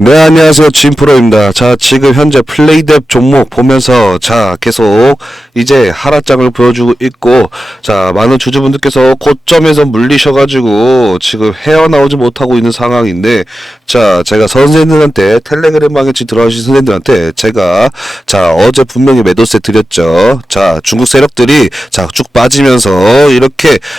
네, 안녕하세요. 진프로입니다. 자, 지금 현재 플레이뎁 종목 보면서, 자, 계속 이제 하락장을 보여주고 있고, 자, 많은 주주분들께서 고점에서 물리셔가지고, 지금 헤어나오지 못하고 있는 상황인데, 자, 제가 선생님들한테, 텔레그램 방에 지금 들어가신 선생님들한테, 제가, 자, 어제 분명히 매도세 드렸죠. 자, 중국 세력들이, 자, 쭉 빠지면서, 이렇게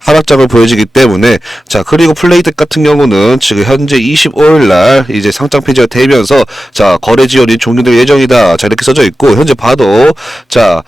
하락장을 보여주기 때문에, 자, 그리고 플레이뎁 같은 경우는, 지금 현재 25일날, 이제 상장 폐지 가 되면서 자 거래 지원이 종료될 예정이다. 자 이렇게 써져 있고 현재 봐도 자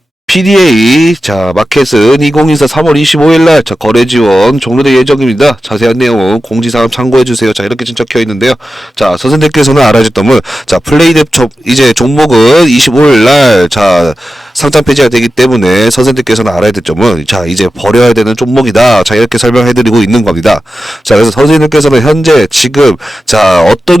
PDA 자 마켓은 2024 3월 25일 날 자 거래 지원 종료될 예정입니다. 자세한 내용은 공지사항 참고해 주세요. 자 이렇게 적혀 있는데요. 자 선생님께서는 알아주셨 점은 자 플레이뎁 접 이제 종목은 25일 날 자 상장 폐지가 되기 때문에 선생님께서는 알아야 될 점은 자 이제 버려야 되는 종목이다. 자 이렇게 설명해 드리고 있는 겁니다. 자 그래서 선생님께서는 현재 지금 자 어떤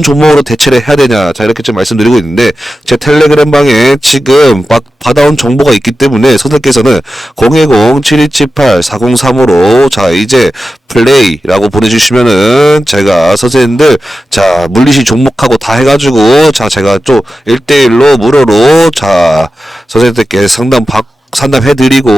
종목으로 대체를 해야 되냐 자 이렇게 좀 말씀드리고 있는데 제 텔레그램 방에 지금 막 받아온 정보가 있기 때문에 선생님께서는 010-7278-403으로 자 이제 플레이라고 보내주시면은 제가 선생님들 자 물리시 종목하고 다 해가지고 자 제가 좀 1대1로 무료로 자 선생님들께 상담 받 상담해드리고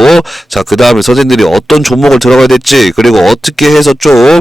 자 그 다음에 선생님들이 어떤 종목을 들어가야 될지 그리고 어떻게 해서 좀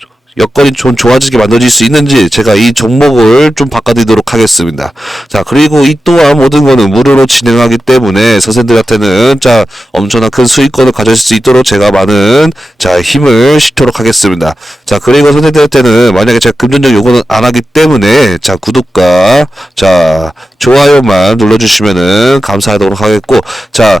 여건이 좀 좋아지게 만들어질 수 있는지 제가 이 종목을 좀 바꿔드리도록 하겠습니다. 자 그리고 이 또한 모든 거는 무료로 진행하기 때문에 선생님들한테는 자 엄청난 큰 수익권을 가질 수 있도록 제가 많은 자 힘을 싣도록 하겠습니다. 자 그리고 선생님들한테는 만약에 제가 금전적 요구는 안 하기 때문에 자 구독과 자 좋아요만 눌러주시면은 감사하도록 하겠고 자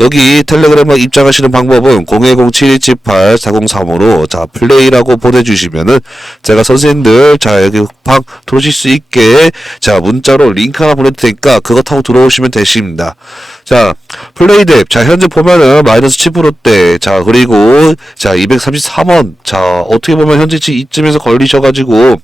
여기 텔레그램에 입장하시는 방법은 010-7178-403으로 자 플레이라고 보내주시면은 제가 선생님들 자 여기 방 들어오실 수 있게 자 문자로 링크 하나 보낼 테니까 그거 타고 들어오시면 되십니다. 자 플레이뎁 자 현재 보면은 마이너스 7%대 자 그리고 자 233원 자 어떻게 보면 현재 이쯤에서 걸리셔가지고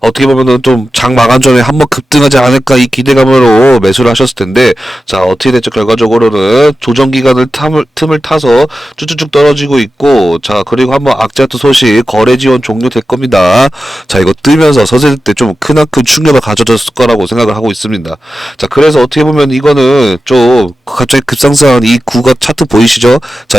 어떻게 보면은 좀 장 마감 전에 한번 급등하지 않을까 이 기대감으로 매수를 하셨을 텐데 자 어떻게 됐죠? 결과적으로는 조정 기간을 틈을, 틈을 타서 쭉쭉쭉 떨어지고 있고 자 그리고 한번 악재트 소식 거래 지원 종료될 겁니다. 자 이거 뜨면서 선생님 때좀 크나큰 충격을 가져졌을 거라고 생각을 하고 있습니다. 자 그래서 어떻게 보면 이거는 좀 갑자기 급상승한 이 구가 차트 보이시죠? 자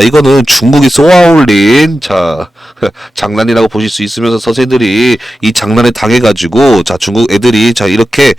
이거는 중국이 쏘아올린 자 장난이라고 보실 수 있으면서 선생님들이 이 장난에 당해 가지고 자 중국 애들이 자 이렇게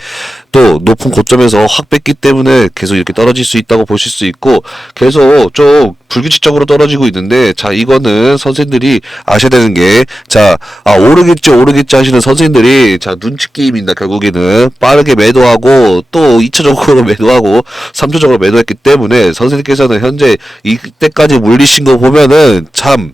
또 높은 고점에서 확 뺐기 때문에 계속 이렇게 떨어질 수 있다고 보실 수 있고 계속 좀 불규칙적으로 떨어지고 있는데 자 이거는 선생님들이 아셔야 되는 게자 아 오르겠지 오르겠지 하시는 선생님들이 자 눈치 게임입니다 결국에는. 빠르게 매도하고 또 2차적으로 매도하고 3차적으로 매도했기 때문에 선생님께서는 현재 이때까지 물리신 거 보면은 참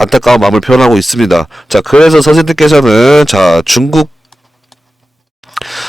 안타까운 마음을 표현하고 있습니다. 자, 그래서 선생님께서는 자, 중국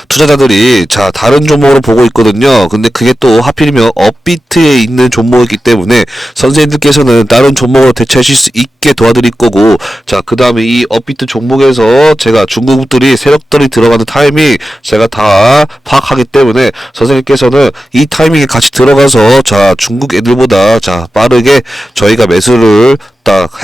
투자자들이 자 다른 종목으로 보고 있거든요. 근데 그게 또 하필이면 업비트에 있는 종목이기 때문에 선생님들께서는 다른 종목으로 대체하실 수 있게 도와드릴 거고 자 그 다음에 이 업비트 종목에서 제가 중국들이 세력들이 들어가는 타이밍 제가 다 파악하기 때문에 선생님께서는 이 타이밍에 같이 들어가서 자 중국 애들보다 자 빠르게 저희가 매수를 딱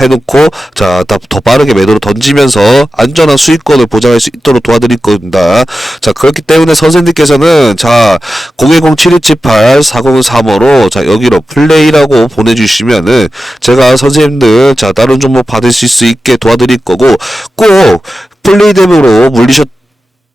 해놓고 자 더 빠르게 매도를 던지면서 안전한 수익권을 보장할 수 있도록 도와드릴 겁니다. 자 그렇기 때문에 선생님께서는 자 010-7178-4035로 자 여기로 플레이라고 보내주시면은 제가 선생님들 자 다른 종목 받으실 수 있게 도와드릴 거고 꼭 플레이덱으로 물리셨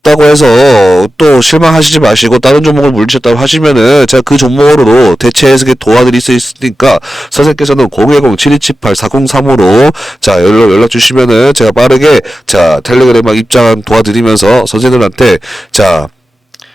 다고 해서 또 실망하시지 마시고 다른 종목을 물리셨다고 하시면은 제가 그 종목으로 대체해서 도와드릴 수 있으니까 선생님께서는 010-7278-4035로 자 연락 연락 주시면은 제가 빠르게 자 텔레그램 입장 도와드리면서 선생님들한테 자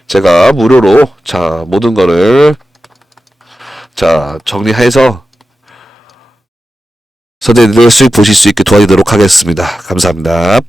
제가 무료로 자 모든 거를 자 정리해서 선생님들 수익 보실 수 있게 도와드리도록 하겠습니다. 감사합니다.